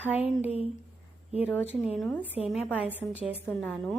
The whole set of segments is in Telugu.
హాయ్ అండి. ఈరోజు నేను సేమియా పాయసం చేస్తున్నాను.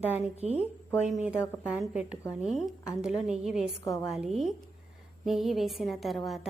దానికి పొయ్యి మీద ఒక ప్యాన్ పెట్టుకొని అందులో నెయ్యి వేసుకోవాలి. నెయ్యి వేసిన తర్వాత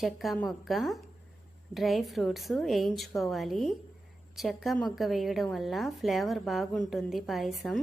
చెక్క మొగ్గ డ్రై ఫ్రూట్స్ వేయించుకోవాలి. చెక్క మొగ్గ వేయడం వల్ల ఫ్లేవర్ బాగుంటుంది పాయసం.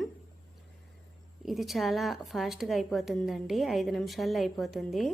ఇది చాలా ఫాస్ట్గా అయిపోతుందండి. ఐదు నిమిషాల్లో అయిపోతుంది.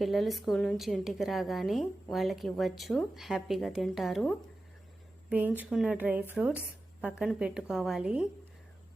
పిల్లలు స్కూల్ నుంచి ఇంటికి రాగానే వాళ్ళకి ఇవ్వచ్చు హ్యాపీగా తింటారు. వేయించుకున్న డ్రై ఫ్రూట్స్ పక్కన పెట్టుకోవాలి.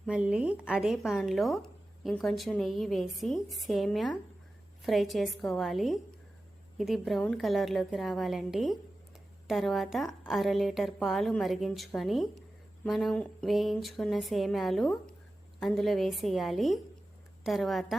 మళ్ళీ అదే పాన్లో ఇంకొంచెం నెయ్యి వేసి సేమ్యా ఫ్రై చేసుకోవాలి. ఇది బ్రౌన్ కలర్లోకి రావాలండి. తర్వాత అర లీటర్ పాలు మరిగించుకొని మనం వేయించుకున్న సేమ్యాలు అందులో వేసేయాలి. తర్వాత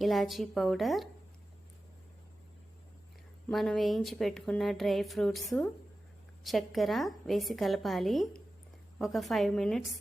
ఇలాచీ పౌడర్ మనం వేయించి పెట్టుకున్న డ్రై ఫ్రూట్స్ చక్కెర వేసి కలపాలి. ఒక ఫైవ్ మినిట్స్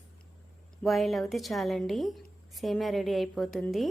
బాయిల్ అవుతే చాలండి. సేమియా రెడీ అయిపోతుంది.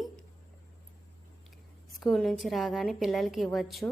స్కూల్ నుంచి రాగానే పిల్లలకి ఇవ్వచ్చు.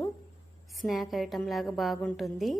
స్నాక్ ఐటెం లాగా బాగుంటుంది.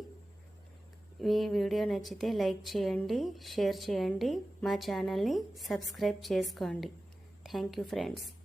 మీ వీడియో నచ్చితే లైక్ చేయండి షేర్ చేయండి. మా ఛానల్ని సబ్స్క్రైబ్ చేసుకోండి. Thank you friends.